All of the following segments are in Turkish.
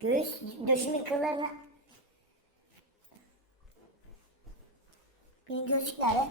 Göğüs döşümün kıllarına. Benim gözlük nerede?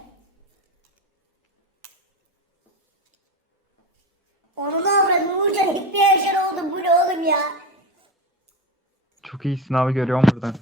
Onu da avradım Uğurcan hep bir yaşar oldu bu ne oğlum ya. Çok iyisin abi görüyorum buradan.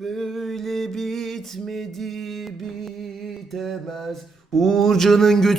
Böyle bitmedi bitemez. Uğurcan'ın göt...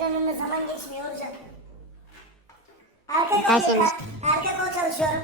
Önünde zaman geçmiyor Uğurcan. Arka kol, arka kol çalışıyorum.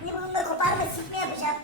Şimdi bununla koparma sikme yapacağım.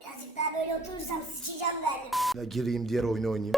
Birazcık daha böyle oturursam sıçacağım galiba. Ya gireyim diğer oyunu oynayayım.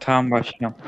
Tamam başlayalım.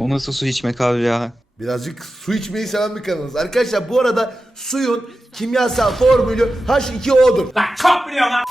O nasıl su içmek abi ya? Birazcık su içmeyi seven bir kanalız. Arkadaşlar bu arada suyun kimyasal formülü H2O'dur. Lan çok biliyorum lan.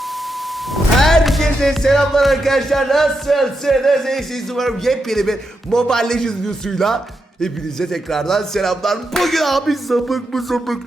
Herkese selamlar arkadaşlar. Nasılsınız? İyisiniz umarım yepyeni bir Mobile Legends videosuyla hepinize tekrardan selamlar. Bugün abi sapık mı sapık.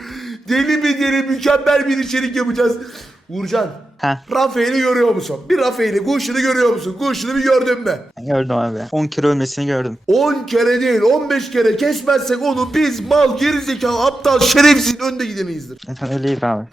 Deli mi deli mükemmel bir içerik yapacağız. Uğurcan. Heh. Rafael'i görüyor musun? Bir Rafael'i, Kuşlu'nu görüyor musun? Kuşlu'nu bir gördün mü? Gördüm abi. 10 kere ölmesini gördüm. 10 kere değil 15 kere kesmezsek onu biz mal gerizekalı aptal şerefsiz önde gidemeyizdir. Zaten öyleydi abi.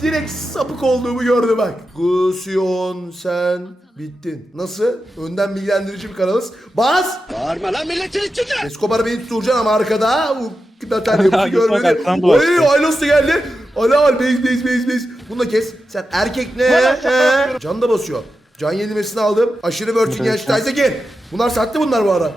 Direkt sapık olduğumu gördü bak. Gusyon sen bittin. Nasıl? Önden bilgilendirici bir kanalız. Bas! Bağırma lan milletin içinde. Escobar beni tuturacaksın ama arkada. U- Zaten yapısı Abi, görmedi. bulaştı. Oy Aylos da geldi. Ali al bez bez bez bez. Bunu da kes. Sen erkek ne? He? Can da basıyor. Can yenilmesini aldım. Aşırı Virgin yaştaysa gel. Bunlar sattı bunlar bu ara.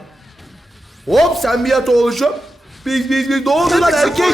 Hop sen bir yat oğluşum. Biz biz biz. Ne oldu lan erkek?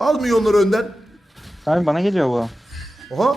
Almıyor onları önden. Abi bana geliyor bu. Aha.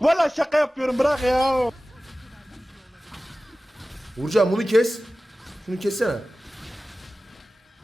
Valla şaka yapıyorum bırak ya. Vuracağım bunu kes. Şunu kessene.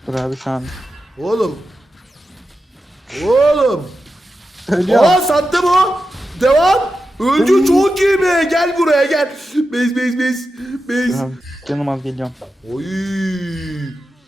Dur abi şu an. Oğlum. Oğlum. Aa sattı bu. Devam. Öldü çok iyi be. Gel buraya gel. Bez bez bez. Bez. Canım az geliyorum. Oy.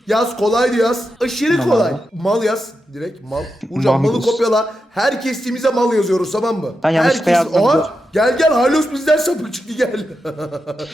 Yaz kolaydı yaz. Aşırı Tamam kolay. Mal yaz. Direkt mal. Vuracağım malı Malus. kopyala. Her kestiğimize mal yazıyoruz tamam mı? Ben yanlışlıkla Her yazdım. Aha. Gel gel Halos bizden sapık çıktı gel.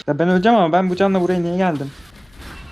Ya ben öleceğim ama ben bu canla buraya niye geldim?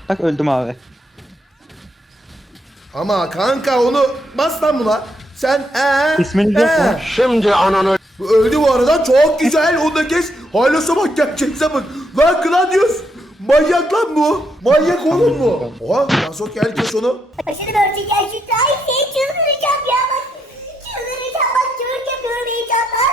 Bak öldüm abi. Ama kanka onu bas lan buna. Sen ee, İsmini yok ya. Şimdi ananı Bu Öldü bu arada çok güzel onu da kes. Halos'a bak gerçek sapık. Lan Gladius. Manyak lan bu. Manyak oğlum bu. Oha Nasok gel kes onu. Aşırı örtü gerçekten. Ay seni çıldıracağım ya bak. Çıldıracağım bak çığlık yapıyorum heyecanla.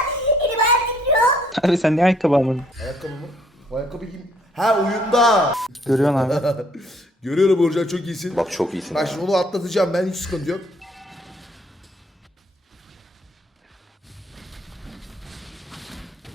Elim ayağım titriyor. Abi sen niye ayakkabı almadın? Ayakkabı mı? Bu ayakkabı kim? Ha oyunda. Görüyorsun abi. Görüyorum Burcan çok iyisin. Bak çok iyisin. Bak şimdi onu atlatacağım ben hiç sıkıntı yok.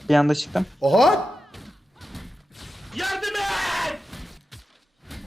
Bir anda çıktım. Aha.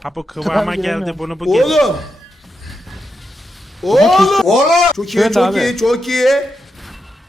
Ha bu kıvama geldi bunu bu. Oğlum. Oğlum. Oğlum. Çok iyi Evet çok abi. iyi çok iyi.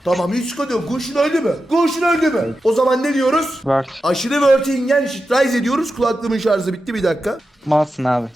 Tamam hiç sıkıntı yok. Kurşun öldü mü? Kurşun öldü mü? O zaman ne diyoruz? Var. Aşırı Vertingen Rise ediyoruz. Kulaklığımın şarjı bitti bir dakika. Malsın abi.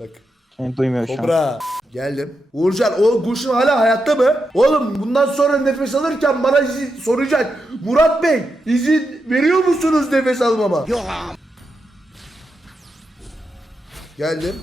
Bak. Seni duymuyor şu an. Kobra. Geldim. Uğurcan o kurşun hala hayatta mı? Oğlum bundan sonra nefes alırken bana izin soracak. Murat Bey izin veriyor musunuz nefes almama? Yok Geldim.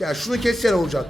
Ya şunu kessene Uğurcan.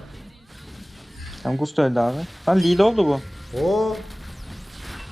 Tam Gusto öldü abi. Lan lead oldu bu. Oo.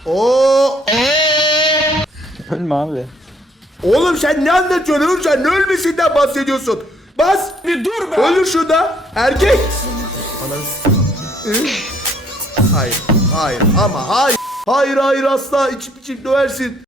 Oo. Ölme abi. Oğlum sen ne anlatıyorsun Uğurcan? Ne ölmesinden bahsediyorsun? Bas. Bir dur be. Ölür şurada. Erkek. Ananı? Hayır. Hayır ama hayır. Hayır hayır asla içip içip döversin.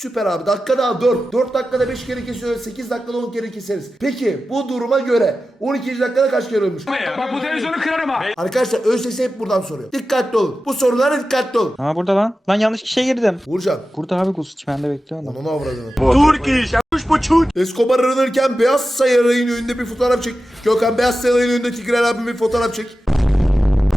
Süper abi. Dakika daha 4. 4 dakikada 5 kere kesiyoruz. 8 dakikada 10 kere keseriz. Peki bu duruma göre 12. dakikada kaç kere ölmüş? Bak bu televizyonu kırarım ha. Arkadaşlar ÖSS hep buradan soruyor. Dikkatli olun. Bu sorulara dikkatli olun. Aa burada lan. Lan yanlış kişiye girdim. Vurcan. Burada abi Gus çimende bekliyor adam. Onu avradını. Turk iş. Kuş buçuk. Escobar aranırken beyaz sayarayın önünde bir fotoğraf çek. Gökhan beyaz sayarayın önünde Tigran abim bir fotoğraf çek.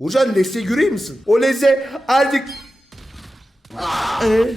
Vurcan Lezze'yi göreyim misin? O Lezze artık... Ee?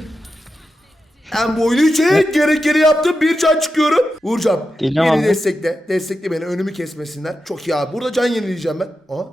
Ben bu oyunu için gerekeni yaptım. Bir can çıkıyorum. Vuracağım. Geliyorum beni abi. destekle. Destekle beni. Önümü kesmesinler. Çok iyi abi. Burada can yenileyeceğim ben. Aha.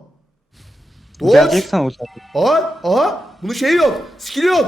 Doğuş. Gelecek sana uçak. Aha. Aha. Bunun şeyi yok. Skill'i yok.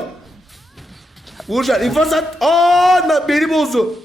Vurcan infaz at. Aa lan beni bozdu.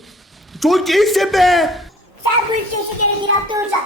Çok iyisin be. Sen bu işe şekerin bir hafta olacak.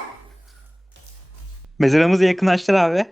Mezarımızı yakınlaştır abi.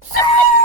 Koydun?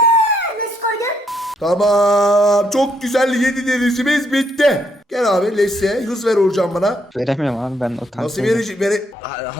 Tamam. Çok güzel yedi denizimiz bitti. Gel abi Leslie'ye hız ver Uğurcan bana. Veremiyorum abi ben o tank. Nasıl verecek? Vere...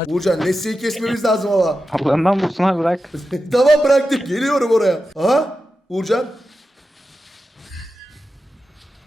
Uğurcan Leslie'yi kesmemiz lazım ama. Allah'ından vursun abi bırak. tamam bıraktım. Geliyorum oraya. Aha. Uğurcan.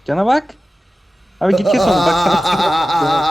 Cana bak. Abi git kes onu bak sana.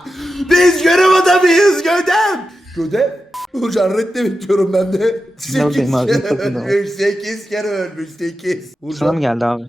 Biz görev adamıyız Gödem. Gödem? Uğurcan redde bekliyorum ben de. 8 Buradayım abi, kere kapında. ölmüş. 8 kere ölmüş. 8. Sana mı Uğurcan. geldi abi?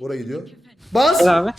Oraya gidiyor. Bas. Gel abi.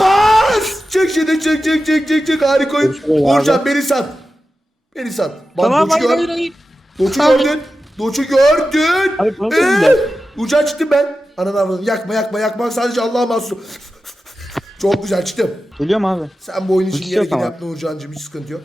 Bas! Çık şimdi çık çık çık çık çık harika oyun. Uğurcan beni sat. Beni sat. Bak Tamam Doçu hayır gör. hayır hayır. Doçu gördün. Doçu gördün. Abi, bana Ee, çıktım ben. Ananı avradım. Yakma yakma yakma. Sadece Allah'a mahsus. Çok güzel çıktım. Geliyorum abi. Sen bu oyun için yok gerekeni ama. yaptın Uğurcan'cığım. Hiç sıkıntı yok.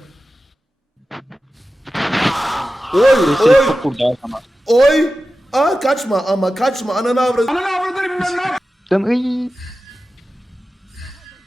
Oy Seni oy çok vurdu abi ama. oy. Aa kaçma ama kaçma. Ananı avradım. Ananı avradını bilmem ne yap. Can ıy.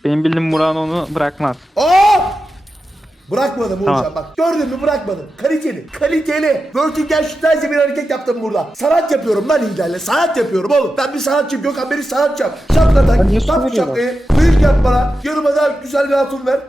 Benim bildiğim Muran onu bırakmaz. Aa! Bırakmadım Tamam. Uğurcan bak. Gördün mü bırakmadım. Kaliteli. Kaliteli. Vertical Şütlerce bir hareket yaptım burada. Sanat yapıyorum lan liderle. Sanat yapıyorum oğlum. Ben bir sanatçıyım. Gökhan beni sanatçı yap. Şapka Ya tak. niye söylüyorsun? şapkayı. Bıyık yap bana. Yanıma da güzel bir hatun ver.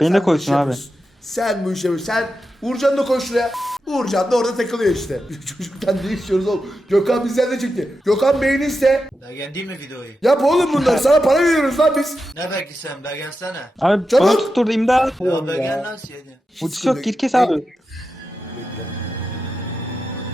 Beni de Sen koysun abi. yapıyorsun. Sen bu işe. Sen Uğurcan da koy şuraya. Uğurcan da orada takılıyor işte. Çocuktan ne istiyoruz oğlum? Gökhan bizden de çekti. Gökhan beğenirse Beğendin mi videoyu? yap oğlum bunları. Sana para veriyoruz lan biz. Ne belki sen beğensene. Abi Çabuk. bana tutturdu imdat. Ya beğen lan seni. Ultisi yok git kes abi.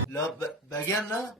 La be, beğen lan.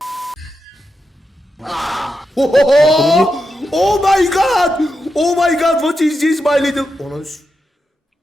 Oh, oh my god! Oh my god! What is this my little... Ona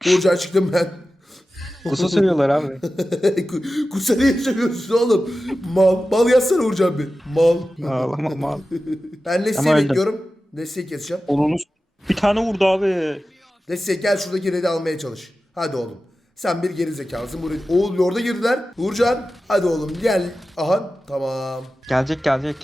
Uğurcan çıktım ben. Kusa söylüyorlar abi. Ku- Kusa niye söylüyorsun oğlum? Mal. Mal yazsana Uğurcan bir. Mal. Ağlama mal. Ben Leslie'yi öldüm. bekliyorum. Leslie'yi keseceğim. Onun bir tane vurdu abi. Leslie gel şuradaki red'i almaya çalış. Hadi oğlum. Sen bir geri zekalısın. Buraya... Oğul orada girdiler. Uğurcan. Hadi oğlum gel. Aha tamam. Gelecek gelecek.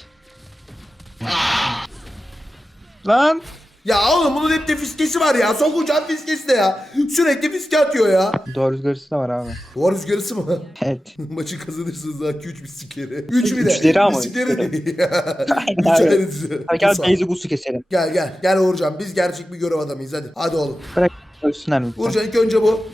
Lan. Ya oğlum bunun hep de fiskesi var ya. Sokacağım fiskesi de ya. Sürekli fiske atıyor ya. Doğru rüzgarısı da var abi. Duvar rüzgarısı mı? Evet. Maçı kazanırsınız daha 2-3 bisikleri. 3 bir de. Üçleri ama, Bisikleri değil ya. Üç abi. gel. Beyzi Gus'u keselim. Gel gel. Gel Uğurcan. Biz gerçek bir görev adamıyız hadi. Hadi oğlum. Bırak ölsünler lütfen. Uğurcan ilk önce bu.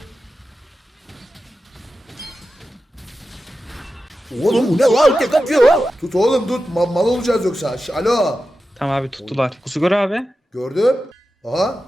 Oğlum bu ne lan? Tek atıyor lan. Tut oğlum tut. Ma- mal olacağız yoksa. Ş- Alo. Tamam abi tuttular. Gusu gör abi. Gördüm. Aha.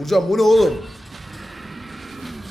Uğurcan bu ne oğlum?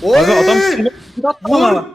Oy! Abi adam seni attı bana.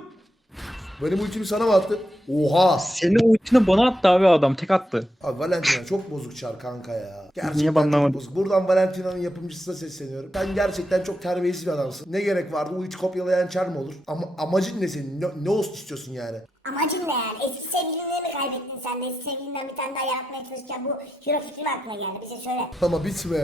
Benim ultimi sana mı attı? Oha. Senin ultini bana attı abi adam. Tek attı. Abi Valentina çok bozuk çar kanka ya. Gerçekten Niye banlamadın? bozuk. Buradan Valentina'nın yapımcısına sesleniyorum. Sen gerçekten çok terbiyesiz bir adamsın. Ne gerek vardı? Hiç kopyalayan çar mı olur? Ama amacın ne senin? Ne, ne olsun istiyorsun yani? Amacın ne yani? Eski sevgilini mi kaybettin sen de? Eski sevgilinden bir tane daha yaratmaya çalışırken bu hero fikri mi aklına geldi? Bize söyle. Ama bitme.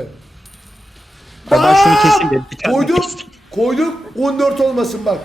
Ben, ben şunu keseyim de bir tane Koydum. keseyim. Koydum. 14 olmasın bak.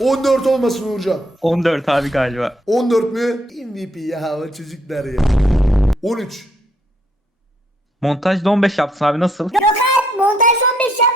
14 olmasın Uğurcan. 14 abi galiba. 14 mü? MVP ya o çocuklar ya. 13. Montajda 15 yapsın abi nasıl? Gökhan montaj 15 yap.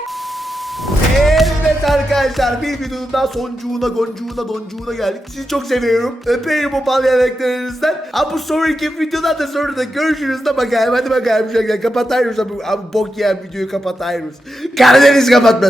Evet arkadaşlar bir videonun daha soncuğuna, goncuğuna, doncuğuna geldik. Sizi çok seviyorum. Öpeyim bu bal yanaklarınızdan. Ama bu sonraki videoda da sonra da görüşürüz de bakayım. Hadi bakalım. Şöyle kapatayım. Abi bok yiyen videoyu kapatayım. Karadeniz kapatma.